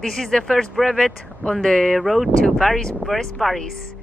This is the first brevet on the road to Paris, Brest, Paris.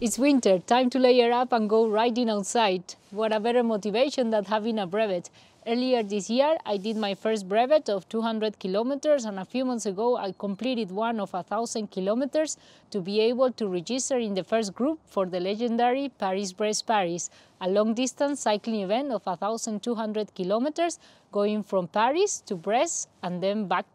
It's winter, time to layer up and go riding outside. What a better motivation than having a brevet. Earlier this year, I did my first brevet of 200 kilometers, and a few months ago, I completed one of 1,000 kilometers to be able to register in the first group for the legendary Paris Brest Paris, a long distance cycling event of 1,200 kilometers going from Paris to Brest and then back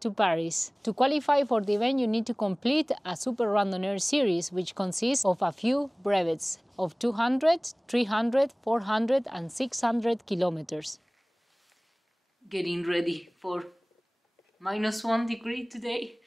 to Paris. To qualify for the event, you need to complete a Super Randonneur series, which consists of a few brevets of 200, 300, 400, and 600 kilometers getting ready for minus one degree today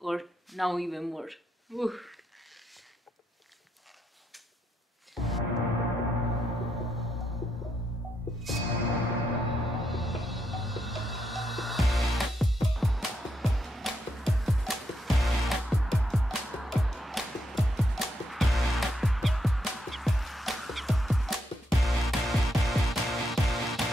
or now even more.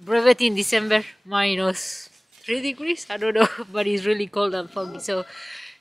Brevet in December, minus 3 degrees, I don't know, but it's really cold and foggy, so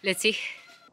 let's see.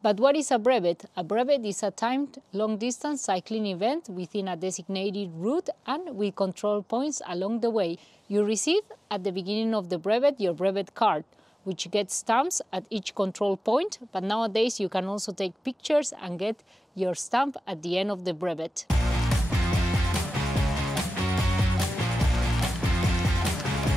But what is a brevet? A brevet is a timed long distance cycling event within a designated route and with control points along the way. You receive at the beginning of the brevet your brevet card, which gets stamps at each control point, but nowadays you can also take pictures and get your stamp at the end of the brevet.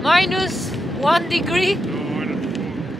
Minus one degree,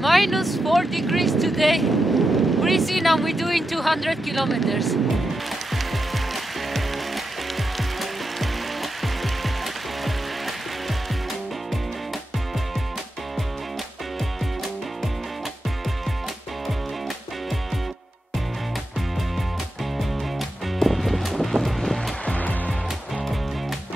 minus four degrees today, freezing and we're doing 200 kilometers.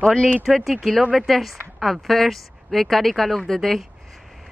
Only 20 kilometers and first mechanical of the day.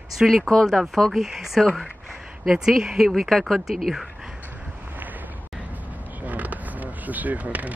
It's really cold and foggy, so let's see if we can continue. So I have to see if I can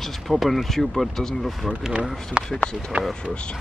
just pop in a tube, but it doesn't look like it. I have to fix the tire first.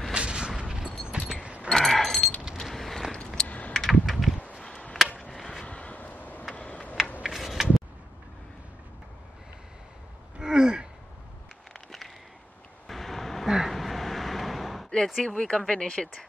Let's see if we can finish it.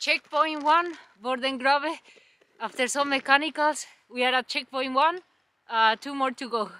Checkpoint one, Bordengrabe. After some mechanicals, we are at checkpoint one. Uh, two more to go.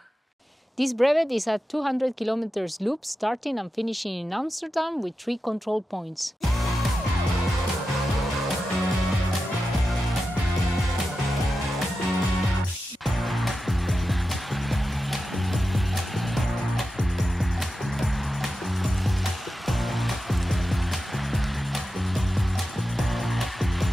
This brevet is a 200 kilometers loop starting and finishing in Amsterdam with three control points.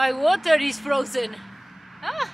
My water is frozen. Ah.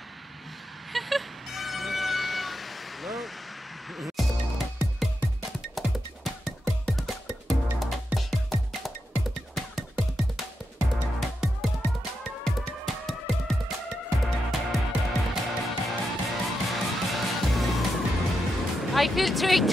I feel tricked.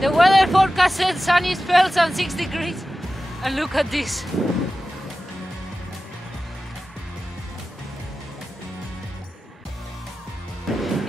The weather forecast said sunny spells and 6 degrees. And look at this.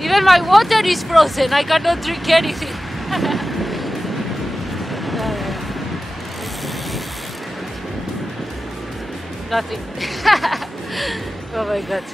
Even my water is frozen. I cannot drink anything. Nothing. oh my god.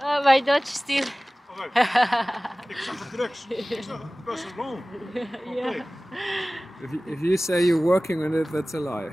Oh, my Dutch still. Ik zag de drugs. Ik zag het best wel Yeah. If you, if you say you're working on it, that's a lie.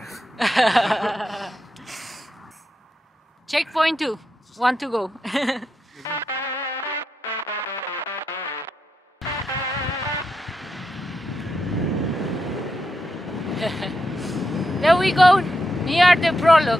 Checkpoint two. One to go. there we go, near the prologue.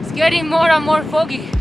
It's getting more and more foggy.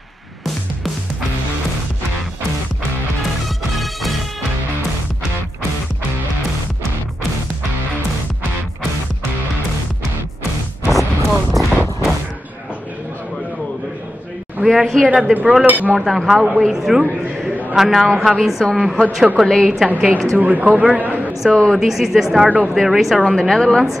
We are here at the prologue more than halfway through and now having some hot chocolate and cake to recover. So this is the start of the race around the Netherlands.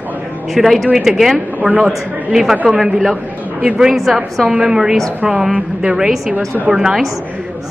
Should I do it again or not? Leave a comment below. It brings up some memories from the race. It was super nice.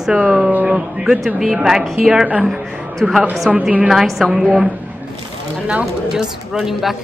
So good to be back here and to have something nice and warm. And now just rolling back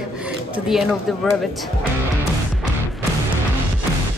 to the end of the brevet.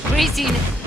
Freezing.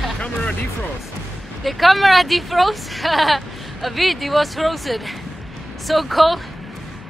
Camera defrost. The camera defroze a bit, it was frozen. So cold,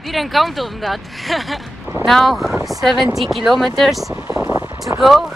didn't count on that. now 70 kilometers to go.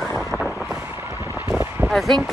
I think,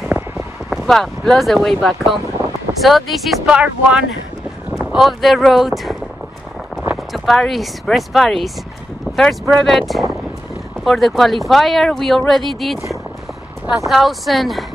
well, lost the way back home. So this is part one of the road to Paris, Brest Paris. First brevet for the qualifier. We already did a thousand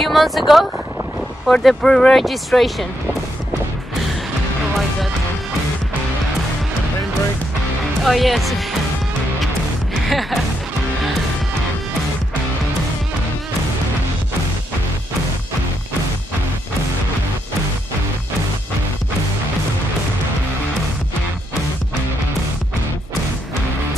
few months ago for the pre-registration. Oh my god. Oh yes.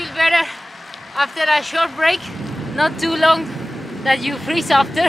feel better after a short break, not too long that you freeze after.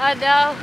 And now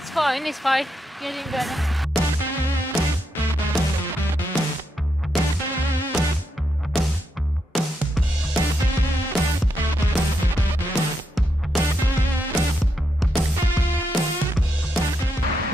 it's fine, it's fine, getting better.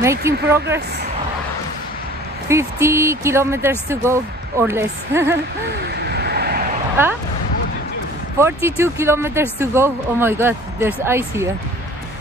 Making progress. 50 kilometers to go or less. Huh? 42 kilometers to go. Oh my god, there's ice here.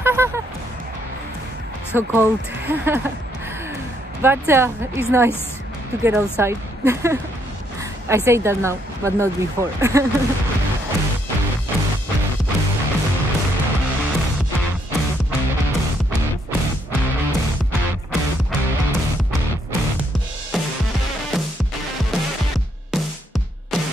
so cold. but uh, it's nice to get outside. I say that now, but not before.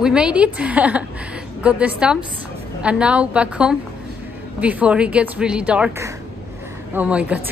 We made it got the stamps and now back home before it gets really dark. Oh my god.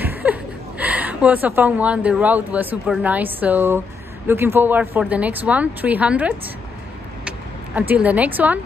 Was a fun one. The route was super nice so looking forward for the next one 300 until the next one